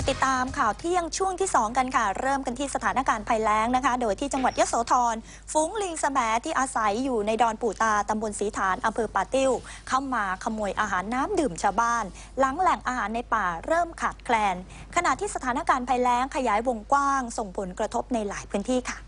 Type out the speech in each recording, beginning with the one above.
มาติดตามข่าวเที่ยงช่วงที่ 2 กันค่ะ เริ่มกันที่สถานการณ์ภัยแล้งนะคะ โดยที่จังหวัดยโสธรฟุ้งลิงแสมที่อาศัยอยู่ในดอนปู่ตาตำบลสีฐานอำเภอป่าติ้ว เข้ามาขโมยอาหารน้ำดื่มชาวบ้าน หลังแหล่งอาหารในป่าเริ่มขาดแคลน ขณะที่สถานการณ์ภัยแล้งขยายวงกว้าง ส่งผลกระทบในหลายพื้นที่ค่ะ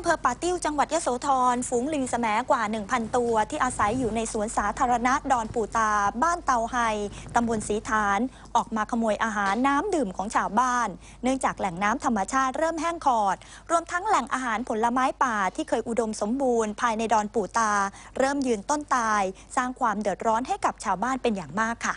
อำเภอป่าติ้วจังหวัดยะโสธรฝูงลิงแสมกว่า 1,000 ตัว ที่อาศัยอยู่ในสวนสาธารณะดอนปู่ตา บ้านเตาไฮตำบลสีฐาน ออกมาขโมยอาหารน้ำดื่มของชาวบ้าน เนื่องจากแหล่งน้ำธรรมชาติเริ่มแห้งขอด รวมทั้งแหล่งอาหารผลไม้ป่าที่เคยอุดมสมบูรณ์ภายในดอนปู่ตา เริ่มยืนต้นตาย สร้างความเดือดร้อนให้กับชาวบ้านเป็นอย่างมากค่ะ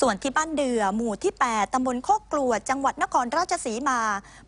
ส่วนที่บ้านเดือหมู่ที่ 8 ตำบลโคกกลวด จังหวัดนครราชสีมา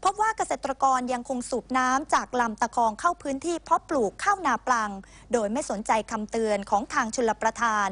พบว่าเกษตรกรยังคงสูบน้ำจากลำตะคองเข้าพื้นที่เพาะปลูกข้าวนาปลัง โดยไม่สนใจคำเตือนของทางชลประทาน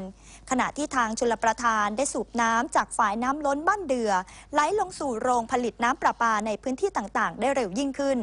ขณะที่ทางชลประทานได้สูบน้ำจากฝายน้ำล้นบ้านเดือไหลลงสู่โรงผลิตน้ำประปาในพื้นที่ต่างๆ ได้เร็วยิ่งขึ้น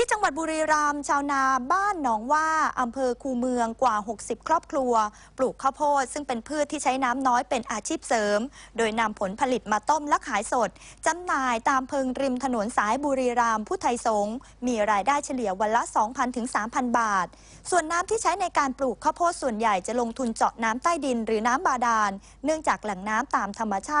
ที่จังหวัดบุรีรัมย์ชาวนาบ้านหนองว่าอำเภอคูเมืองกว่า 60 ครอบครัว ปลูกข้าวโพดซึ่งเป็นพืชที่ใช้น้ำน้อยเป็นอาชีพเสริม โดยนำผลผลิตมาต้มและขายสดจำหน่ายตามเพิงริมถนนสายบุรีรัมย์พุทไทยสงมีรายได้เฉลี่ยวันละ 2,000ถึง3,000 บาท ส่วนน้ำที่ใช้ในการปลูกข้าวโพดส่วนใหญ่จะลงทุนเจาะน้ำใต้ดินหรือน้ำบาดาล เนื่องจากแหล่งน้ำตามธรรมชา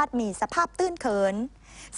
ติมีสภาพตื้นเขิน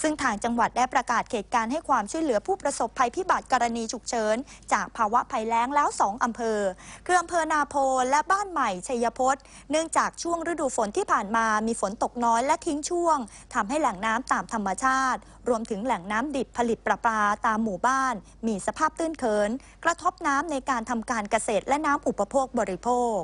ซึ่งทางจังหวัดได้ประกาศเขตการให้ความช่วยเหลือผู้ประสบภัยพิบัติกรณีฉุกเฉินจากภาวะภัยแล้งแล้ว 2 อำเภอ คืออำเภอนาโพและบ้านใหม่ชัยพจน์เนื่องจากช่วงฤดูฝนที่ผ่านมามีฝนตกน้อยและทิ้งช่วงทำให้แหล่งน้ำตามธรรมชาติ รวมถึงแหล่งน้ำดิบผลิตประปาตามหมู่บ้าน มีสภาพตื้นเขิน กระทบน้ำในการทำการเกษตรและน้ำอุปโภคบริโภค